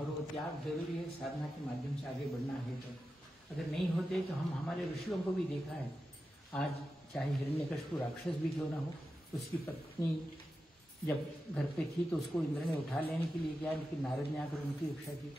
और वो त्याग ज़रूरी है, साधना के माध्यम से आगे बढ़ना है तो। अगर नहीं होते तो हम हमारे ऋषियों को भी देखा है। आज चाहे हिरण्यकशपु राक्षस भी क्यों ना हो, उसकी पत्नी जब घर पे थी तो उसको इंद्र ने उठा लेने के लिए गया, लेकिन नारद ने आकर उनकी रक्षा की।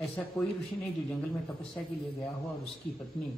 ऐसा कोई ऋषि नहीं जो जंगल में तपस्या के लिए गया हो और उसकी पत्नी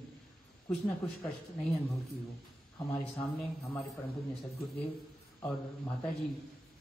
कुछ ना कुछ कष्ट नहीं अनुभव की हो। हमारे सामने, हमारे परम पूज्य सदगुरुदेव और माता जी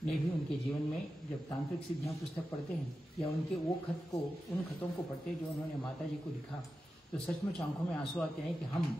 ने भी उनके जीवन में जब तांत्रिक सिद्धियाँ पुस्तक पढ़ते हैं या उनके वो खत को उन खतों को पढ़ते हैं जो उन्होंने माता जी को लिखा तो सचमुच आँखों में आँसू आते हैं कि हम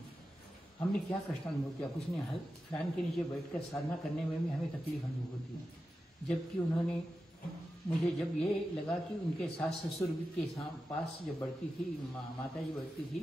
हमने क्या कष्ट अनुभव किया? कुछ नहीं हल फ़ैन के नीचे बैठकर साधना करने में भी हमें तकलीफ़ अनुभव होती है। जबकि उन्होंने मुझे जब ये लगा कि उनके सास ससुर के पास जब बढ़ती थी मा, माता जी बढ़ती थी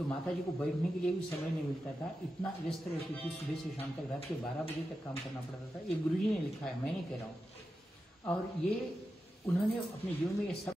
तो माता जी को बैठने के लिए भी समय नहीं मिलता था। इतना व्यस्त रहती थी, सुबह से शाम तक, रात के बारह बजे तक काम करना पड़ता था। ये गुरु ने लिखा है, मैं नहीं कह रहा हूँ। और ये, उन्होंने अपने जीवन में ये सब